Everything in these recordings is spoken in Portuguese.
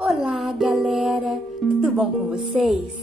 Olá, galera! Tudo bom com vocês?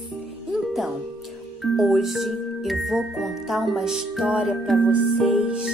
Então, hoje eu vou contar uma história para vocês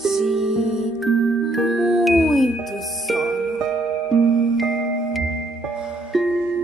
de muito sono.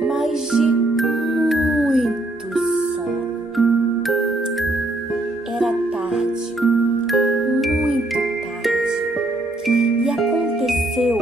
Mas de muito sono. Era tarde, muito tarde, e aconteceu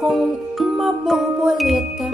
com borboleta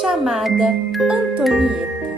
chamada Antonieta.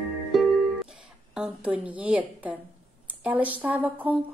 Antonieta, ela estava com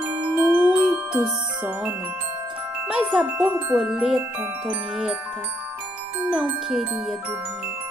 muito sono, mas a borboleta Antonieta não queria dormir.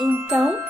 Então,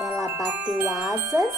ela bateu asas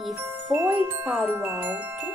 e foi para o alto.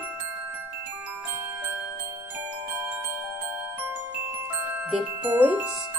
Depois,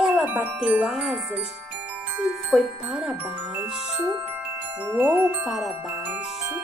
ela bateu asas e foi para baixo, voou para baixo.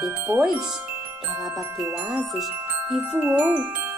Depois, ela bateu asas e voou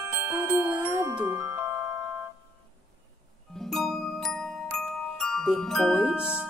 Depois,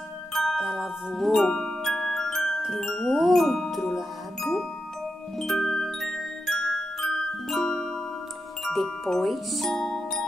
ela voou para o outro lado. Depois,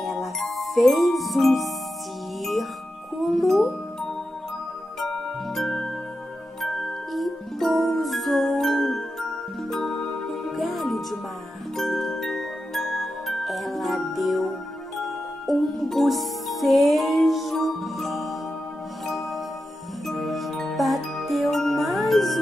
ela fez um círculo e pousou no galho de uma árvore. Ela deu um bocejo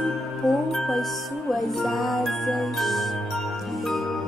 um pouco as suas asas,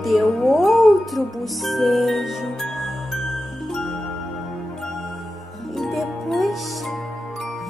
deu outro bocejo e depois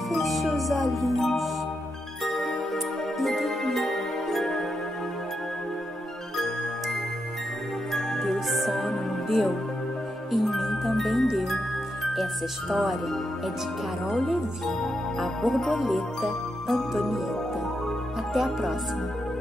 fechou os olhinhos e dormiu. Deu sono, deu? E em mim também deu. Essa história é de Carol Levi, a borboleta Antonieta. Até a próxima!